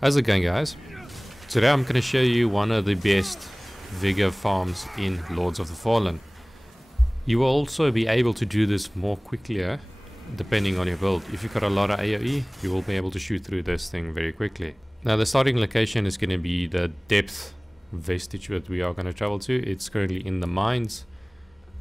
How's it going guys? Today I'm going to show you one of the best Vigor farms in Lords of the Fallen. You will also be able to do this more quickly eh, depending on your build. If you've got a lot of AoE, you will be able to shoot through this thing very quickly. Now the starting location is going to be the depth vestige that we are going to travel to. It's currently in the mines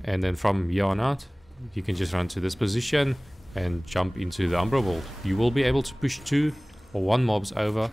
and then from here on out you can just run to this position and jump into the Umbra Vault. You will be able to push two or one mobs over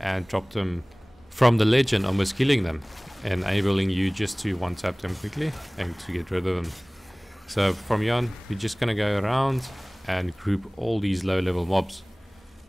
and drop them from the legend almost killing them enabling you just to one tap them quickly and to get rid of them. So from here on we're just gonna go around and group all these low level mobs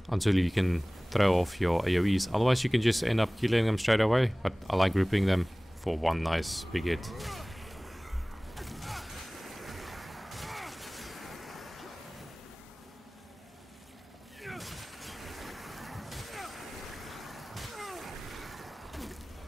until you can throw off your AoEs. Otherwise you can just end up killing them straight away but I like grouping them for one nice big hit.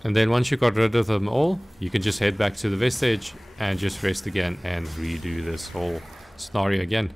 And then once you got rid of them all, you can just head back to the vestige and just rest again and redo this whole scenario again.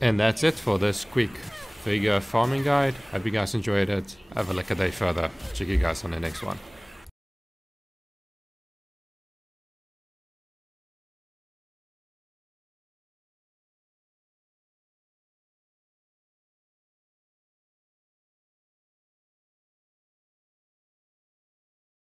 And that's it for this quick Vigor farming guide. Hope you guys enjoyed it. Have a look a day further. Check you guys on the next one.